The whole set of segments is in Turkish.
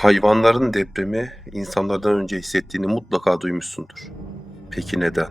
Hayvanların depremi insanlardan önce hissettiğini mutlaka duymuşsundur. Peki neden?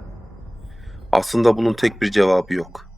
Aslında bunun tek bir cevabı yok.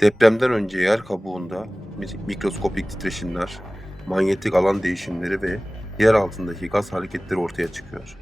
Depremden önce yer kabuğunda mi- mikroskopik titreşimler, manyetik alan değişimleri ve yer altındaki gaz hareketleri ortaya çıkıyor.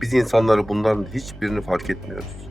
Biz insanları bunların hiçbirini fark etmiyoruz.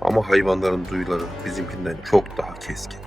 Ama hayvanların duyuları bizimkinden çok daha keskin.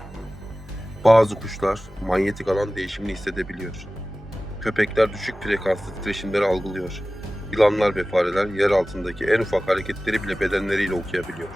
Bazı kuşlar manyetik alan değişimini hissedebiliyor. Köpekler düşük frekanslı titreşimleri algılıyor. Yılanlar ve fareler yer altındaki en ufak hareketleri bile bedenleriyle okuyabiliyor.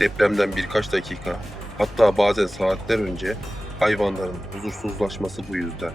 Depremden birkaç dakika, hatta bazen saatler önce hayvanların huzursuzlaşması bu yüzden.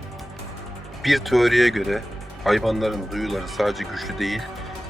Bir teoriye göre hayvanların duyuları sadece güçlü değil,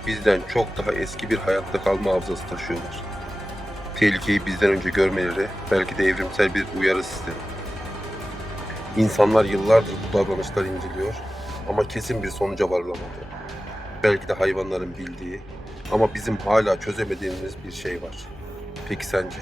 bizden çok daha eski bir hayatta kalma hafızası taşıyorlar. Tehlikeyi bizden önce görmeleri belki de evrimsel bir uyarı sistemi. İnsanlar yıllardır bu davranışları inceliyor ama kesin bir sonuca varılamadı. Belki de hayvanların bildiği ama bizim hala çözemediğimiz bir şey var. Peki sence?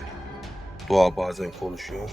Doğa bazen konuşuyor,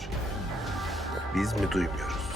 biz mi duymuyoruz?